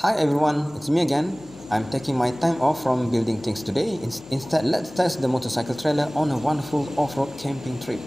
Hi everyone, it's me again. I'm taking my time off from building things today. Instead, let's test the motorcycle trailer on a wonderful off-road camping trip.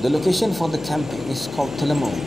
The location for the camping is called Telemong.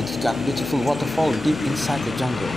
It's got beautiful waterfall deep inside the jungle.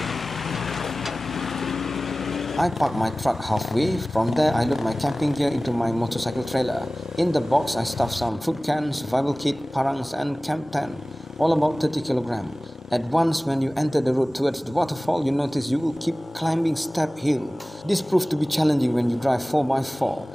I park my truck halfway. From there, I load my camping gear into my motorcycle trailer. In the box, I stuff some food cans, survival kit, parangs, and camp tent, all about 30 kilogram. At once, when you enter the road towards the waterfall, you notice you will keep climbing step hill. This proves to be challenging when you drive 4x4.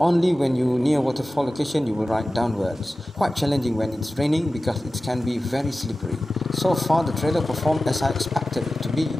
Only when you near waterfall location you will ride downwards. Quite challenging when it's raining because it can be very slippery. So far the trailer performed as I expected it to be.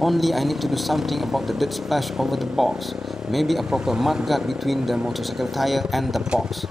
Only I need to do something about the dirt splash over the box. Maybe a proper mud guard between the motorcycle tire and the box.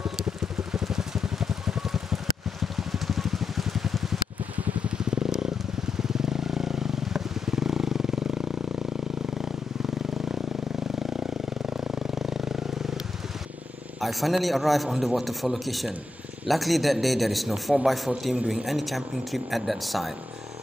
I finally arrived on the waterfall location. Luckily that day there is no 4x4 team doing any camping trip at that site.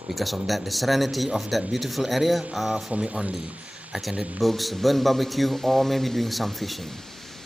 Because of that, the serenity of that beautiful area are for me only. I can read books, burn barbecue, or maybe doing some fishing.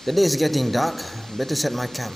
The day is getting dark, better set my camp.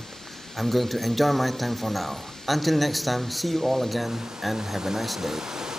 I'm going to enjoy my time for now. Until next time, see you all again and have a nice day.